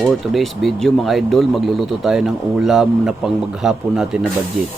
For today's video mga idol, magluluto tayo ng ulam na pang maghapon natin na budget.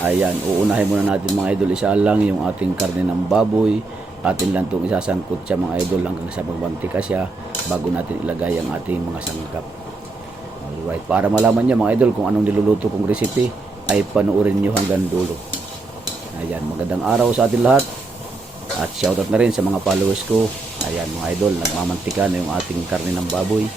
Ayan, uunahin muna natin mga idol, isa lang yung ating karne ng baboy. Atin lang itong isasangkot siya mga idol hanggang sa magbantika siya bago natin ilagay ang ating mga sangkap. Alright, para malaman niyo mga idol kung anong niluluto kong recipe ay panoorin niyo hanggang dulo. Ayan, magandang araw sa atin lahat. At shoutout na rin sa mga followers ko. Ayan mga idol, nagmamantika na yung ating karne ng baboy.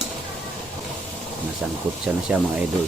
Nasangkot siya na siya mga idol.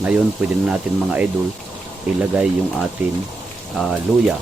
Ngayon, pwede na natin mga idol ilagay yung ating ah, luya.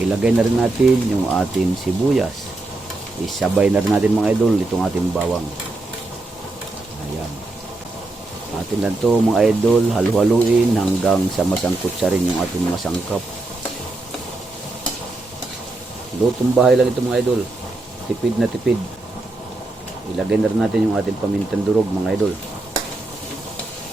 Ilagay na rin natin yung ating sibuyas. Isabay na rin natin mga idol itong ating bawang. Ayan. Atin lang to mga idol, halu-haluin hanggang sa masangkot siya rin yung ating mga sangkap. Lutong bahay lang ito mga idol. Tipid na tipid. Ilagay na rin natin yung ating pamintang durog mga idol.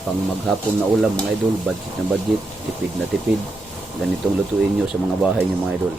Pang maghapon na ulam mga idol, budget na budget, tipid na tipid. Ganitong lutuin nyo sa mga bahay nyo mga idol.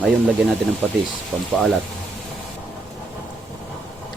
Ngayon lagyan natin ng patis, pampaalat.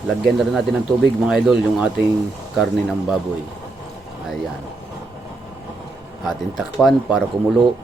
Lagyan na rin natin ng tubig mga idol yung ating karne ng baboy. Ayan. Ating takpan para kumulo.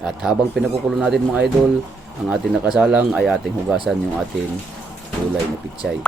At habang pinakukulo natin mga idol, ang ating nakasalang ay ating hugasan yung ating gulay na pichay.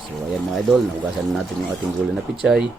So ayan mga idol, nahugasan na natin yung ating gulay na pichay.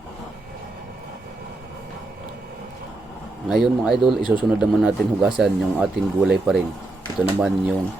Ngayon mga idol, isusunod naman natin hugasan yung ating gulay pa rin. Ito naman yung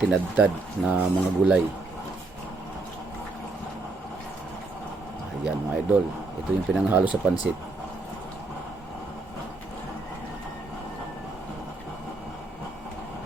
tinadtad na mga gulay. Ayan mga idol, ito yung pinanghalo sa pansit.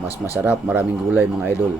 Mas masarap, maraming gulay mga idol.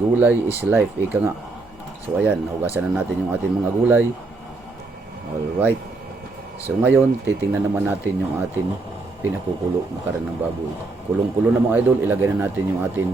Gulay is life, ika nga. So ayan, nahugasan na natin yung ating mga gulay. Alright. So ngayon, titingnan naman natin yung ating pinakukulo na karan ng baboy. Kulong-kulo na mga idol, ilagay na natin yung ating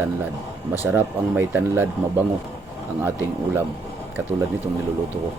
tanlad. Masarap ang may tanlad, mabango ang ating ulam. Katulad nitong niluluto ko.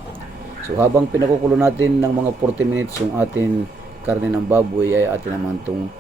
So habang pinakukulo natin ng mga 40 minutes yung ating karne ng baboy ay atin naman itong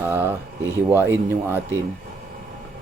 ah, ihiwain yung ating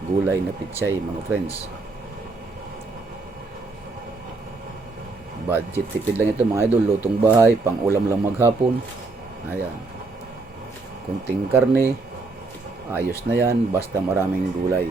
gulay na pitsay mga friends. Budget tipid lang ito mga idol, lutong bahay, pang ulam lang maghapon. Ayan. Kunting karne, ayos na yan, basta maraming gulay.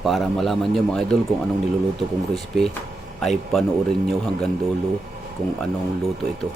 Para malaman nyo mga idol kung anong niluluto kong recipe, ay panoorin nyo hanggang dulo kung anong luto ito.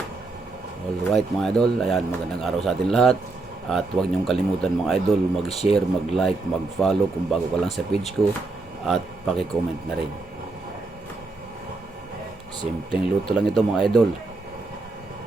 Alright mga idol, ayan, magandang araw sa atin lahat. At huwag niyong kalimutan mga idol, mag-share, mag-like, mag-follow kung bago ka lang sa page ko. At paki-comment na rin. Simpleng luto lang ito mga idol.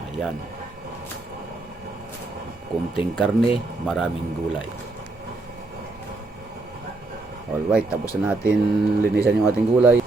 Ayan. Kunting karne, maraming gulay. Alright, tapos na natin linisan yung ating gulay.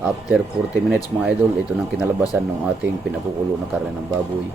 After 40 minutes mga idol, ito nang kinalabasan ng ating pinakukulo na karne ng baboy.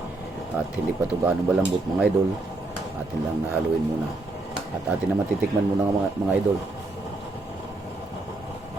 At hindi pa ito gaano malambot mga idol. Atin lang nahaluin muna. At atin na matitikman muna mga, mga idol.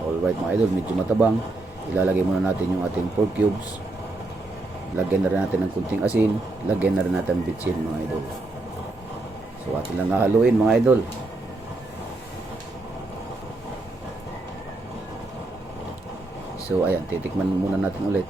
Alright mga idol, medyo matabang. Ilalagay muna natin yung ating pork cubes. Lagyan na rin natin ng kunting asin. Lagyan na rin natin bitsin mga idol. So atin lang nahaluin mga idol. So ayan, titikman muna natin ulit.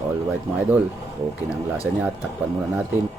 Alright mga idol, okay na ang lasa niya. Takpan muna natin.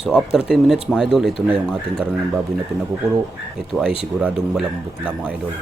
So after 10 minutes mga idol, ito na yung ating karne ng baboy na pinakukulo. Ito ay siguradong malambot na mga idol.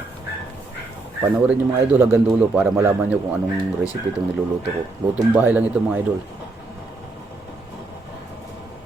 Panoorin nyo mga idol hanggang dulo para malaman nyo kung anong recipe itong niluluto ko. Lutong bahay lang ito mga idol.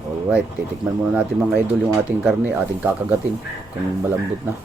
Alright, titikman muna natin mga idol yung ating karne, ating kakagatin kung malambot na.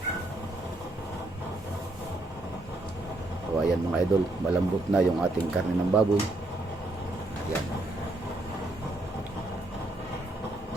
So ayan mga idol, malambot na yung ating karne ng baboy. Ayan.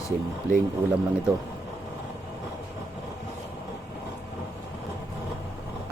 Simpleng ulam lang ito.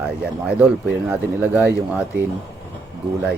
Ayan mga idol, pwede na natin ilagay yung ating gulay.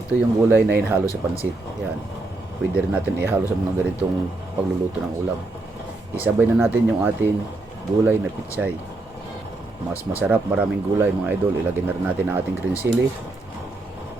Ito yung gulay na inhalo sa pansit. Ayan. Pwede rin natin ihalo sa mga ganitong pagluluto ng ulam. Isabay na natin yung ating gulay na pichay. mas masarap, maraming gulay mga idol. Ilagay na rin natin ang ating green chili.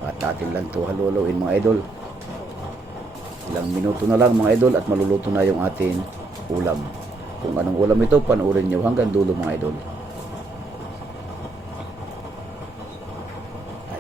At atin lang ito haluluin mga idol. Ilang minuto na lang mga idol at maluluto na yung ating ulam. Kung anong ulam ito, panoorin nyo hanggang dulo mga idol.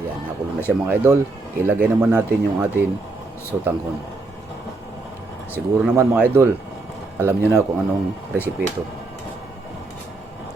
Ayan, nakulo na siya mga idol. Ilagay naman natin yung ating sutanghon. Siguro naman mga idol, alam nyo na kung anong recipe ito.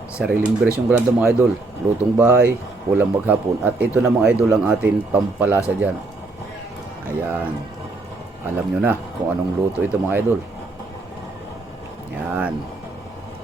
Sariling version ko lang ito mga idol. Lutong bahay, ulam maghapon. At ito na mga idol ang ating pampalasa dyan. Ayan. Alam nyo na kung anong luto ito mga idol. Yan.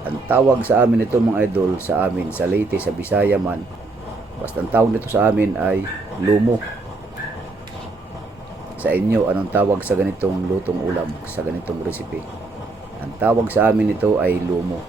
Ang tawag sa amin ito mga idol, sa amin, sa Leyte, sa Bisaya man, basta ang tawag nito sa amin ay lumo. Sa inyo, anong tawag sa ganitong lutong ulam, sa ganitong recipe? Ang tawag sa amin ito ay lumo.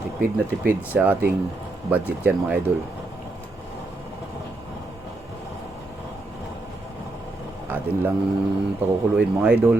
Tipid na tipid sa ating budget yan mga idol. Atin lang pakukuluin mga idol.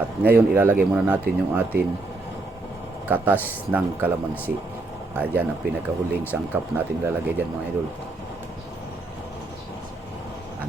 At ngayon ilalagay muna natin yung atin katas ng kalamansi. Ayan ang pinakahuling sangkap natin lalagay dyan mga idol.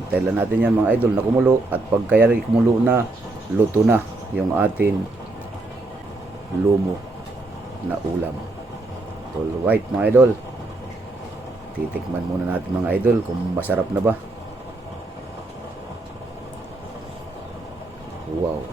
Antay lang natin yan mga idol na kumulo at pag kaya kumulo na, luto na yung atin lumo na ulam. All white mga idol. Titikman muna natin mga idol kung masarap na ba. Wow.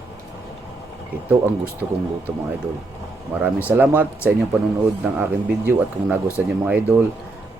Ito ang gusto kong luto mga idol. Maraming salamat sa inyong panonood ng aking video at kung nagustuhan niyo mga idol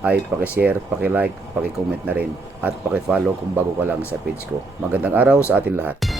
ay paki-share, paki-like, paki-comment na rin at paki-follow kung bago ka lang sa page ko. Magandang araw sa atin lahat.